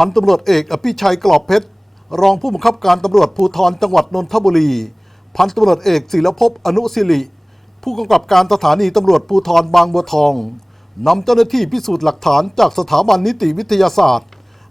พันตำรวจเอกอภิชัยกรอบเพชร รองผู้บังคับการตำรวจภูธรจังหวัดนนทบุรี พันตำรวจเอกศิลภพอนุสิริ ผู้กำกับการสถานีตำรวจภูธรบางบัวทองนำเจ้าหน้าที่พิสูจน์หลักฐานจากสถาบันนิติวิทยาศาสตร์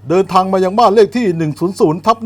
เดินทางมายังบ้านเลขที่ 100ทับ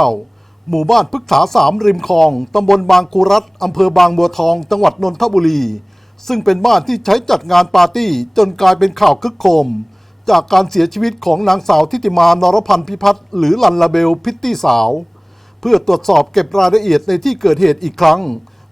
199 หมู่บ้านพฤกษาสามริมคลองตำบลบางคูรัฐอำเภอบางบัวทอง จังหวัดนนทบุรี ซึ่งเป็นบ้านที่ใช้จัดงานปาร์ตี้จนกลายเป็นข่าวคึกโคม จากการเสียชีวิตของนางสาวทิติมานรพันธ์พิพัฒน์หรือลันลาเบลพิตตี้สาว เพื่อตรวจสอบเก็บรายละเอียดในที่เกิดเหตุอีกครั้ง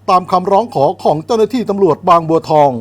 ตามคำร้องขอของเจ้าหน้าที่ตำรวจบางบัวทอง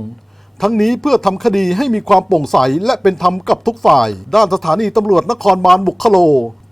ทั้งนี้เพื่อทำคดีให้มีความโปร่งใสและเป็นธรรมกับทุกฝ่าย ด้านสถานีตำรวจนครบาลบุคโล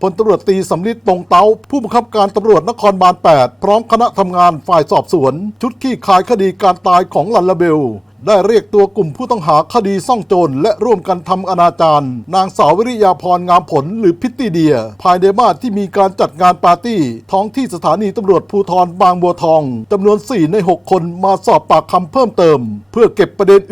พลตำรวจตีสำลิดปงเตาผู้บังคับการตำรวจนครบาล 8 พร้อมคณะทำงานฝ่ายสอบสวน ชุดขี้คายคดีการตายของลันลาเบล ได้เรียกตัวกลุ่มผู้ต้องหาคดีซ่องโจรและร่วมกันทำอนาจารนางสาววิริยาพรงามผลหรือพิตตี้เดีย ภายในบ้านที่มีการจัดงานปาร์ตี้ ท้องที่สถานีตำรวจภูธรบางบัวทองจำนวน 4 ใน 6 คนมาสอบปากคำเพิ่มเติม เพื่อเก็บประเด็น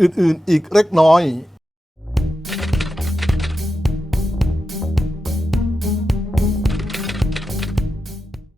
อื่น ๆ อีกเล็กน้อย